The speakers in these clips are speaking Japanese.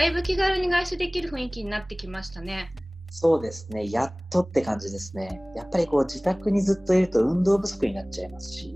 だいぶ気軽に外出できる雰囲気になってきましたね。そうですね、やっとって感じですね。やっぱりこう自宅にずっといると運動不足になっちゃいますし。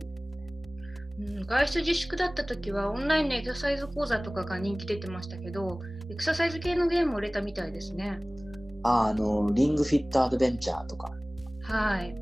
うん、外出自粛だった時はオンラインのエクササイズ講座とかが人気出てましたけど、エクササイズ系のゲームも売れたみたいですね。ああの、リングフィットアドベンチャーとか。はい。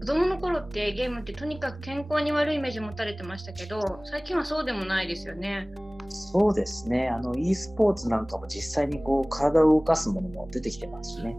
子供の頃ってゲームってとにかく健康に悪いイメージ持たれてましたけど、最近はそうでもないですよね。そうですね。あの e スポーツなんかも実際にこう体を動かすものも出てきてますしね。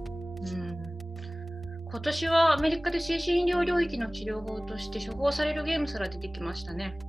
うん今年はアメリカで精神医療領域の治療法として処方されるゲームすら出てきましたね。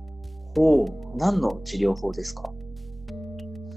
ほう、何の治療法ですか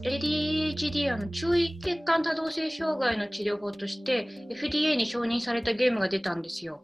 ？ADHD あの注意欠陥多動性障害の治療法として FDA に承認されたゲームが出たんですよ。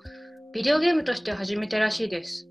ビデオゲームとして初めてらしいです。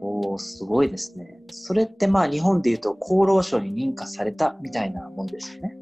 おお、すごいですね。それってまあ日本でいうと厚労省に認可されたみたいなもんですよね。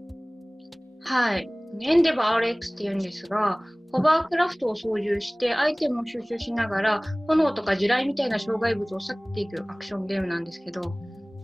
はい。エンデバー RX っていうんですが、ホバークラフトを操縦してアイテムを収集しながら炎とか地雷みたいな障害物を去っていくアクションゲームなんですけど。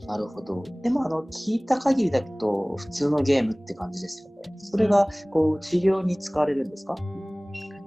なるほど。でもあの聞いた限りだと普通のゲームって感じですよね。それがこう治療に使われるんですか、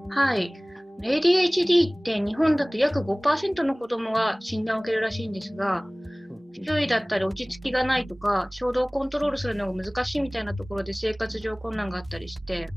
はい。ADHD って日本だと約5%の子供が診断を受けるらしいんですが、注意だったり落ち着きがないとか衝動コントロールするのが難しいみたいなところで生活上困難があったりして。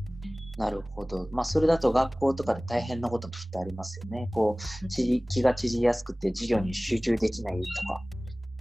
なるほど、まあ、それだと学校とかで大変なこともきっとありますよね。こう気が縮りやすくて授業に集中できないとか。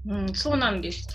うん、そうなんです。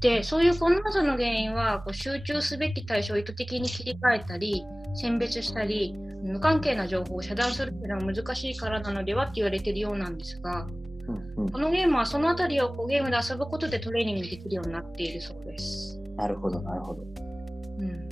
でそういう困難さの原因はこう集中すべき対象を意図的に切り替えたり選別したり無関係な情報を遮断するというのは難しいからなのではって言われているようなんですがうんうん、このゲームはそのあたりをこうゲームで遊ぶことでトレーニングできるようになっているそうです。なるほど、なるほど。うん、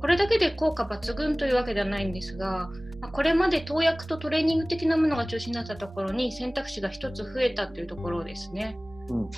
これだけで効果抜群というわけではないんですが、まこれまで投薬とトレーニング的なものが中心だったところに選択肢が1つ増えたというところですね。うんうん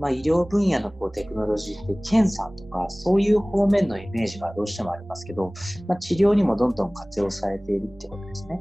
まあ、医療分野のこうテクノロジーって検査とかそういう方面のイメージがどうしてもありますけど、まあ、治療にもどんどん活用されているってことですね。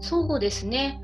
そうですね。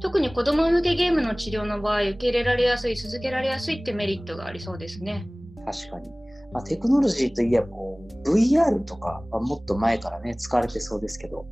特に子ども向けゲームの治療の場合、受け入れられやすい、続けられやすいってメリットがありそうですね。確かに。まあ、テクノロジーといえばこう VR とかはもっと前からね使われてそうですけど。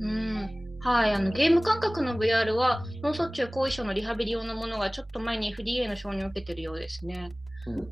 うんはい、あのゲーム感覚の VR は脳卒中後遺症のリハビリ用のものがちょっと前に FDA の承認を受けているようですね。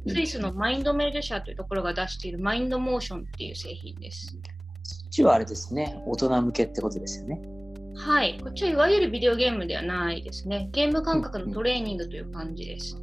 スイスのマインドメル社というところが出しているマインドモーションっていう製品です。そっちはあれですね、大人向けってことですよね。はい、こっちはいわゆるビデオゲームではないですね。ゲーム感覚のトレーニングという感じです。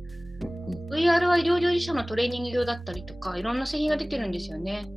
VR は医療従事者のトレーニング用だったりとか、いろんな製品が出てるんですよね。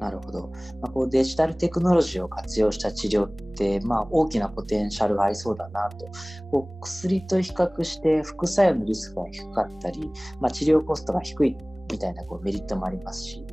なるほど、まあ、こうデジタルテクノロジーを活用した治療って、まあ、大きなポテンシャルがありそうだなとこう薬と比較して副作用のリスクが低かったり、まあ、治療コストが低いみたいなこうメリットもありますし。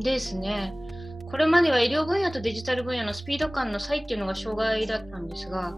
ですね。これまでは医療分野とデジタル分野のスピード感の差異っていうのが障害だったんですが、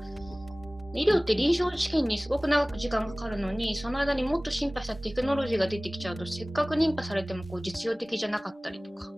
医療って臨床試験にすごく長く時間かかるのに、その間にもっと進化したテクノロジーが出てきちゃうと、せっかく認可されてもこう実用的じゃなかったりとか。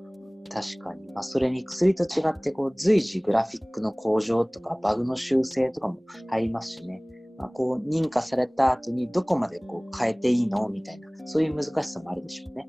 確かに、まあ、それに薬と違ってこう随時グラフィックの向上とかバグの修正とかも入りますしね、まあ、こう認可された後にどこまでこう変えていいのみたいなそういう難しさもあるでしょうね。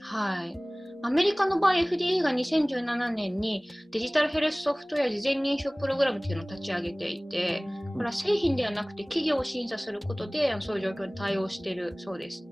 はい。アメリカの場合、FDA が2017年にデジタルヘルスソフトウェア事前認証プログラムというのを立ち上げていて、これは製品ではなくて企業を審査することでそういう状況に対応しているそうです。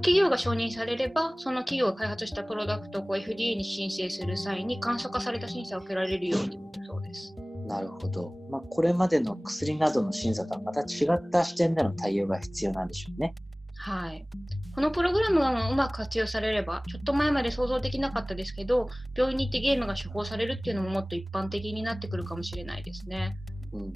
企業が承認されれば、その企業が開発したプロダクトを FDA に申請する際に簡素化された審査を受けられるようにそうです。なるほど。まあ、これまでの薬などの審査とはまた違った視点での対応が必要なんでしょうね。はい。このプログラムがうまく活用されれば、ちょっと前まで想像できなかったですけど、病院に行ってゲームが処方されるっていうのももっと一般的になってくるかもしれないですね。うん